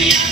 Yeah.